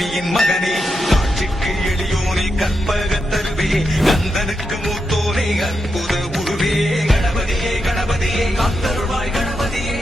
பூமியின் மகனே காட்சிக்கு எளியோனே கற்பக தருவே கந்தனுக்கு மூத்தோனே அற்புத உருவே கணபதியே கணபதியே காத்தருள்வாய் கணபதியே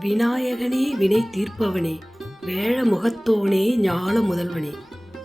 விநாயகனே வினை தீர்ப்பவனே வேழ முகத்தோனே ஞான முதல்வனே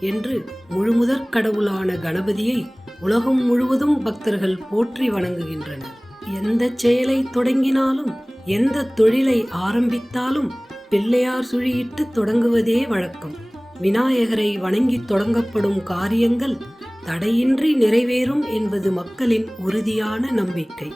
என்று முழுமுதற் கடவுளான கணபதியை உலகம் முழுவதும் பக்தர்கள் போற்றி வணங்குகின்றனர். எந்த செயலை தொடங்கினாலும் எந்த தொழிலை ஆரம்பித்தாலும் பிள்ளையார் சுழியிட்டு தொடங்குவதே வழக்கம். விநாயகரை வணங்கி தொடங்கப்படும் காரியங்கள் தடையின்றி நிறைவேறும் என்பது மக்களின் உறுதியான நம்பிக்கை.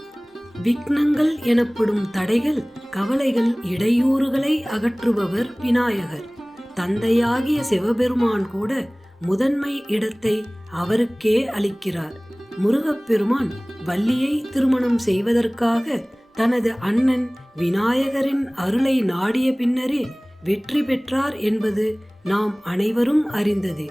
விக்னங்கள் எனப்படும் தடைகள் கவலைகள் இடையூறுகளை அகற்றுபவர் விநாயகர். தந்தையாகிய சிவபெருமான் கூட முதன்மை இடத்தை அவருக்கே அளிக்கிறார். முருகப்பெருமான் வள்ளியை திருமணம் செய்வதற்காக தனது அண்ணன் விநாயகரின் அருளை நாடிய பின்னரே வெற்றி பெற்றார் என்பது நாம் அனைவரும் அறிந்தது.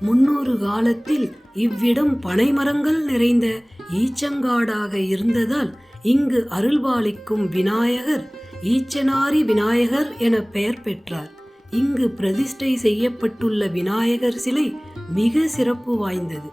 முன்னொரு காலத்தில் இவ்விடம் பனைமரங்கள் நிறைந்த ஈச்சங்காடாக இருந்ததால் இங்கு அருள்பாலிக்கும் விநாயகர் ஈச்சனாரி விநாயகர் என பெயர் பெற்றார். இங்கு பிரதிஷ்டை செய்யப்பட்டுள்ள விநாயகர் சிலை மிக சிறப்பு வாய்ந்தது.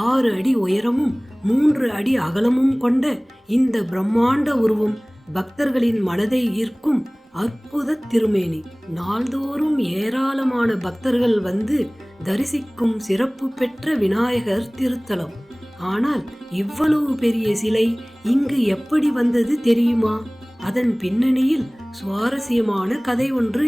ஆறு அடி உயரமும் மூன்று அடி அகலமும் கொண்ட இந்த பிரம்மாண்ட உருவம் பக்தர்களின் மனதை ஈர்க்கும் அற்புத திருமேனி. நாள்தோறும் ஏராளமான பக்தர்கள் வந்து தரிசிக்கும் சிறப்பு பெற்ற விநாயகர் திருத்தலம். ஆனால் இவ்வளவு பெரிய சிலை இங்கு எப்படி வந்தது தெரியுமா? அதன் பின்னணியில் சுவாரஸ்யமான கதை ஒன்று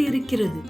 இருக்கிறது.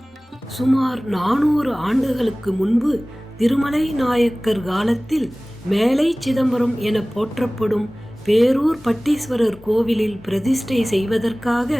சுமார் நானூறு ஆண்டுகளுக்கு முன்பு திருமலை நாயக்கர் காலத்தில் மேலை சிதம்பரம் என போற்றப்படும் பேரூர் பட்டீஸ்வரர் கோவிலில் பிரதிஷ்டை செய்வதற்காக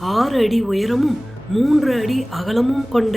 ஆறு அடி உயரமும் மூன்று அடி அகலமும் கொண்ட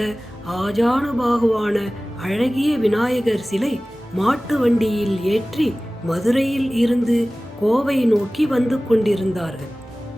ஆஜானுபாகுவான அழகிய விநாயகர் சிலை மாட்டு வண்டியில் ஏற்றி மதுரையில் இருந்து கோவை நோக்கி வந்து கொண்டிருந்தார்கள்.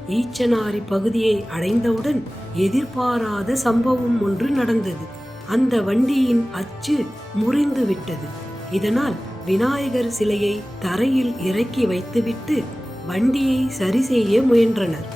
ஈச்சனாரி பகுதியை அடைந்தவுடன் எதிர்பாராத சம்பவம் ஒன்று நடந்தது. அந்த வண்டியின் அச்சு முறிந்து விட்டது இதனால் விநாயகர் சிலையை தரையில் இறக்கி வைத்துவிட்டு வண்டியை சரி செய்ய முயன்றனர்.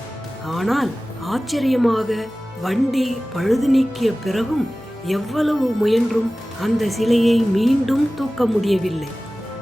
ஆனால் ஆச்சரியமாக வண்டி பழுது நீக்கிய பிறகும் எவ்வளவு முயன்றும் அந்த சிலையை மீண்டும் தூக்க முடியவில்லை.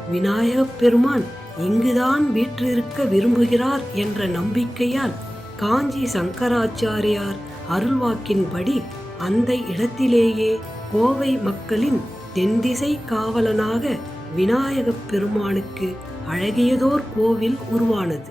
விநாயகப் பெருமான் இங்குதான் வீற்றிருக்க விரும்புகிறார் என்ற நம்பிக்கையால் காஞ்சி சங்கராச்சாரியார் அருள்வாக்கின்படி அந்த இடத்திலேயே கோவை மக்களின் தென்திசை காவலனாக விநாயகப் பெருமானுக்கு அழகியதோர் கோவில் உருவானது.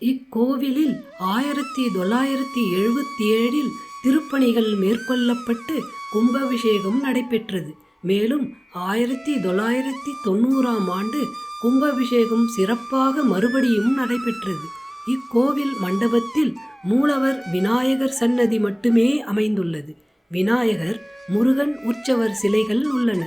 இக்கோவிலில் ஆயிரத்தி தொள்ளாயிரத்தி எழுபத்தி ஏழில் திருப்பணிகள் மேற்கொள்ளப்பட்டு கும்பாபிஷேகம் நடைபெற்றது. மேலும் ஆயிரத்தி தொள்ளாயிரத்தி தொண்ணூறாம் ஆண்டு கும்பாபிஷேகம் சிறப்பாக மறுபடியும் நடைபெற்றது. இக்கோவில் மண்டபத்தில் மூலவர் விநாயகர் சன்னதி மட்டுமே அமைந்துள்ளது. விநாயகர் முருகன் உற்சவர் சிலைகள் உள்ளன.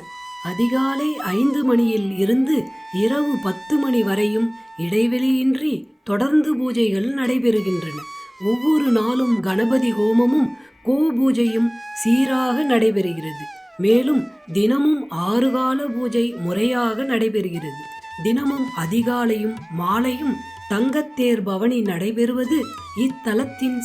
அதிகாலை ஐந்து மணியில் இருந்து இரவு பத்து மணி வரையும் இடைவெளியின்றி தொடர்ந்து பூஜைகள் நடைபெறுகின்றன. ஒவ்வொரு நாளும் கணபதி ஹோமமும் கோ பூஜையும் சீராக நடைபெறுகிறது. மேலும் தினமும் ஆறு கால பூஜை முறையாக நடைபெறுகிறது. தினமும் அதிகாலையும் மாலையும் தங்கத்தேர் பவனி நடைபெறுவது இத்தலத்தின்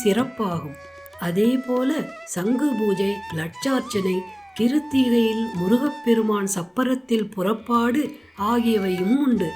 சிறப்பாகும். அதே போல சங்கு பூஜை லட்சார்ச்சனை கிருத்திகையில் முருகப்பெருமான் சப்பரத்தில் புறப்பாடு ஆகியவையும் உண்டு.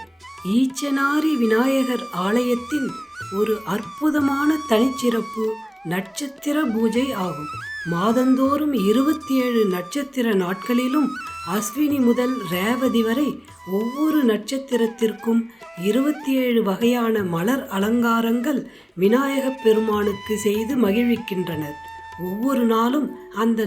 ஈச்சனாரி விநாயகர் ஆலயத்தின் ஒரு அற்புதமான தனிச்சிறப்பு நட்சத்திர பூஜை ஆகும். மாதந்தோறும் இருபத்தி ஏழு நட்சத்திர நாட்களிலும் அஸ்வினி முதல் ரேவதி வரை ஒவ்வொரு நட்சத்திரத்திற்கும் இருபத்தி ஏழு வகையான மலர் அலங்காரங்கள் விநாயகப் பெருமானுக்கு செய்து மகிழ்விக்கின்றனர் ஒவ்வொரு நாளும் அந்த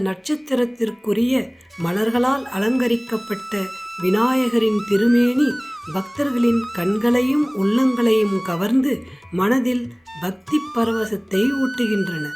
நட்சத்திரத்திற்குரிய மலர்களால் அலங்கரிக்கப்பட்ட விநாயகரின் திருமேனி பக்தர்களின் கண்களையும் உள்ளங்களையும் கவர்ந்து மனதில் பக்தி பரவசத்தை ஊட்டுகின்றன.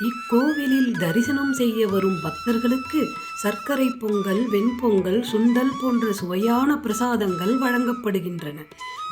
இக்கோவிலில் தரிசனம் செய்ய வரும் பக்தர்களுக்கு சர்க்கரை பொங்கல் வெண்பொங்கல் சுண்டல் போன்ற சுவையான பிரசாதங்கள் வழங்கப்படுகின்றன.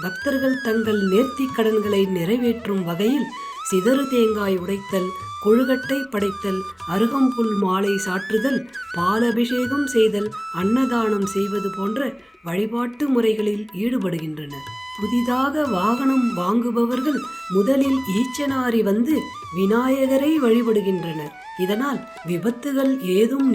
பக்தர்கள் தங்கள் நேர்த்திக் கடன்களை நிறைவேற்றும் வகையில் சிதறு தேங்காய் உடைத்தல் கொழுகட்டை படைத்தல் அருகம்புல் மாலை சாற்றுதல் பாலபிஷேகம் செய்தல் அன்னதானம் செய்வது போன்ற வழிபாட்டு முறைகளில் ஈடுபடுகின்றனர் புதிதாக வாகனம் வாங்குபவர்கள் முதலில் ஈச்சனாரி வந்து விநாயகரை வழிபடுகின்றனர். இதனால் விபத்துகள் ஏதும்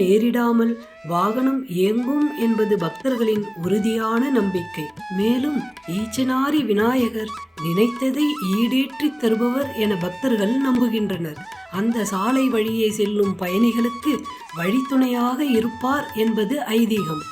நேரிடாமல் வாகனம் இயங்கும் என்பது பக்தர்களின் உறுதியான நம்பிக்கை. மேலும் ஈச்சனாரி விநாயகர் நினைத்ததை ஈடேற்றித் தருபவர் என பக்தர்கள் நம்புகின்றனர். அந்த சாலை வழியே செல்லும் பயணிகளுக்கு வழித்துணையாக இருப்பார் என்பது ஐதீகம்.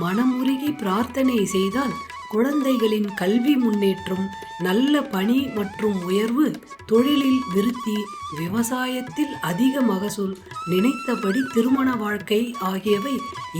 மனமுருகி பிரார்த்தனை செய்தால் குழந்தைகளின் கல்வி முன்னேற்றம் நல்ல பணி மற்றும் உயர்வு தொழிலில் விருத்தி விவசாயத்தில் அதிக மகசூல் நினைத்தபடி திருமண வாழ்க்கை ஆகியவை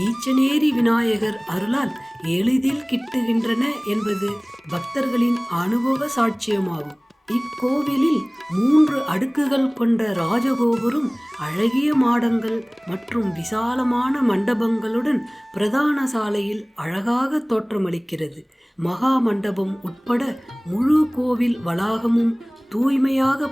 ஈச்சனேரி விநாயகர் அருளால் எளிதில் கிட்டுகின்றன என்பது பக்தர்களின் அனுபவ சாட்சியமாகும். இக்கோவிலில் மூன்று அடுக்குகள் கொண்ட ராஜகோபுரம் அழகிய மாடங்கள் மற்றும் விசாலமான மண்டபங்களுடன் பிரதான சாலையில் அழகாக தோற்றமளிக்கிறது. மகா மண்டபம் உட்பட முழு கோவில் வளாகமும் தூய்மையாக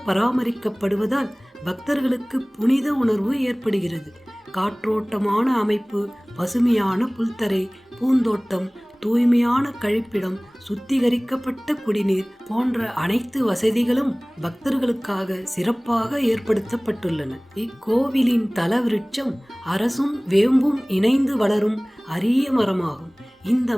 பராமரிக்கப்படுவதால் பக்தர்களுக்கு புனித உணர்வு ஏற்படுகிறது. காற்றோட்டமான அமைப்பு பசுமையான புல்தரை பூந்தோட்டம் தூய்மையான கழிப்பிடம் சுத்திகரிக்கப்பட்ட குடிநீர் போன்ற அனைத்து வசதிகளும் பக்தர்களுக்காக சிறப்பாக ஏற்படுத்தப்பட்டுள்ளன. இக்கோவிலின் தலவிருட்சம் அரசும் வேம்பும் இணைந்து வளரும் அரிய மரமாகும். இந்த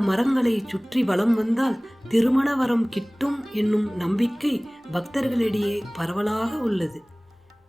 மரங்களை சுற்றி வலம் வந்தால் திருமண வரம் கிட்டும் என்னும் நம்பிக்கை பக்தர்களிடையே பரவலாக உள்ளது.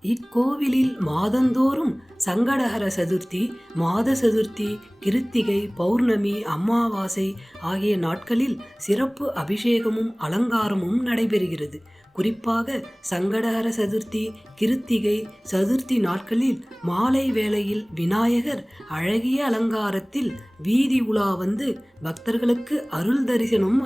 இக்கோவிலில் மாதந்தோறும் சங்கடஹர சதுர்த்தி மாத சதுர்த்தி கிருத்திகை பௌர்ணமி அமாவாசை ஆகிய நாட்களில் சிறப்பு அபிஷேகமும் அலங்காரமும் நடைபெறுகிறது. குறிப்பாக சங்கடஹர சதுர்த்தி கிருத்திகை சதுர்த்தி நாட்களில் மாலை வேளையில் விநாயகர் அழகிய அலங்காரத்தில் வீதி உலா வந்து பக்தர்களுக்கு அருள் தரிசனம்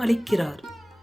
அளிக்கிறார்.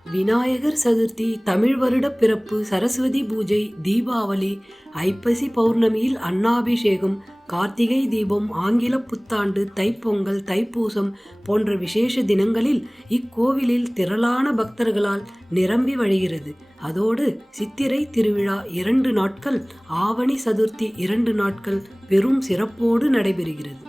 விநாயகர் சதுர்த்தி தமிழ் வருட பிறப்பு சரஸ்வதி பூஜை தீபாவளி ஐப்பசி பௌர்ணமியில் அன்னாபிஷேகம் கார்த்திகை தீபம் ஆங்கில புத்தாண்டு தைப்பொங்கல் தைப்பூசம் போன்ற விசேஷ தினங்களில் இக்கோவிலில் திரளான பக்தர்களால் நிரம்பி வழிகிறது. அதோடு சித்திரை திருவிழா இரண்டு நாட்கள் ஆவணி சதுர்த்தி இரண்டு நாட்கள் பெரும் சிறப்போடு நடைபெறுகிறது.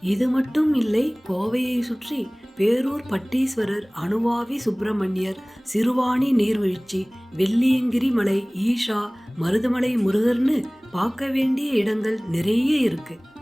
இது மட்டும் இல்லை கோவையை சுற்றி பேரூர் பட்டீஸ்வரர் அணுவாவி சுப்பிரமணியர் சிறுவாணி நீர்வீழ்ச்சி வெள்ளியங்கிரி மலை ஈஷா மருதமலை முருகர்னு பார்க்க வேண்டிய இடங்கள் நிறைய இருக்குது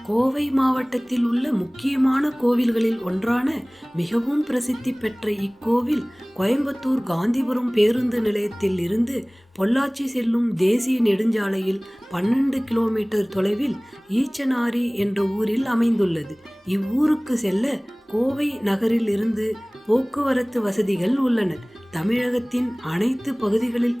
கோவை மாவட்டத்தில் உள்ள முக்கியமான கோவில்களில் ஒன்றான மிகவும் பிரசித்தி பெற்ற இக்கோவில் கோயம்புத்தூர் காந்திபுரம் பேருந்து நிலையத்தில் இருந்து பொள்ளாச்சி செல்லும் தேசிய நெடுஞ்சாலையில் பன்னெண்டு கிலோமீட்டர் தொலைவில் ஈச்சனாரி என்ற ஊரில் அமைந்துள்ளது. இவ்வூருக்கு செல்ல கோவை நகரில் இருந்து போக்குவரத்து வசதிகள் உள்ளன. தமிழகத்தின் அனைத்து பகுதிகளில்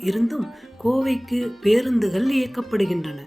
இருந்தும் கோவைக்கு பேருந்துகள் இயக்கப்படுகின்றன.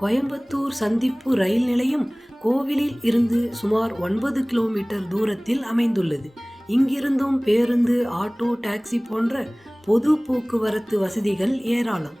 கோயம்புத்தூர் சந்திப்பு ரயில் நிலையம் கோவிலில் இருந்து சுமார் ஒன்பது கிலோமீட்டர் தூரத்தில் அமைந்துள்ளது. இங்கிருந்தும் பேருந்து ஆட்டோ டாக்ஸி போன்ற பொது போக்குவரத்து வசதிகள் ஏராளம்.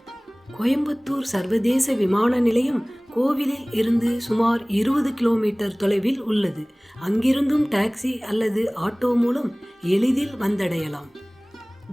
கோயம்புத்தூர் சர்வதேச விமான நிலையம் கோவிலில் இருந்து சுமார் இருபது கிலோமீட்டர் தொலைவில் உள்ளது. அங்கிருந்தும் டாக்ஸி அல்லது ஆட்டோ மூலம் எளிதில் வந்தடையலாம்.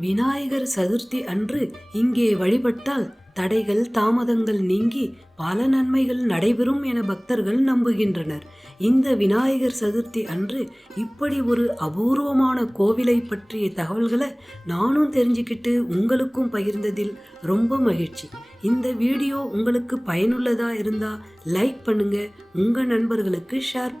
விநாயகர் சதுர்த்தி அன்று இங்கே வழிபட்டால் தடைகள் தாமதங்கள் நீங்கி பல நன்மைகள் நடைபெறும் என பக்தர்கள் நம்புகின்றனர். இந்த விநாயகர் சதுர்த்தி அன்று இப்படி ஒரு அபூர்வமான கோவிலை பற்றிய தகவல்களை நானும் தெரிஞ்சுக்கிட்டு உங்களுக்கும் பகிர்ந்ததில் ரொம்ப மகிழ்ச்சி. இந்த வீடியோ உங்களுக்கு பயனுள்ளதாக இருந்தால் லைக் பண்ணுங்க உங்கள் நண்பர்களுக்கு ஷேர்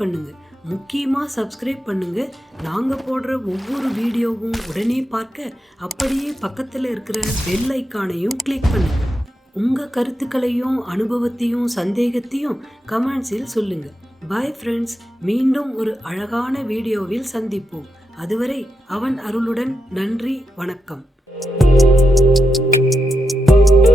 பண்ணுங்க. முக்கியமாக சப்ஸ்கிரைப் பண்ணுங்க. நாங்கள் போடுற ஒவ்வொரு வீடியோவும் உடனே பார்க்க அப்படியே பக்கத்தில் இருக்கிற பெல் ஐக்கானையும் கிளிக் பண்ணுங்கள் உங்கள் கருத்துக்களையும் அனுபவத்தையும் சந்தேகத்தையும் கமெண்ட்ஸில் சொல்லுங்க. பாய் ஃப்ரெண்ட்ஸ் மீண்டும் ஒரு அழகான வீடியோவில் சந்திப்போம். அதுவரை அவன் அருளுடன் நன்றி வணக்கம்.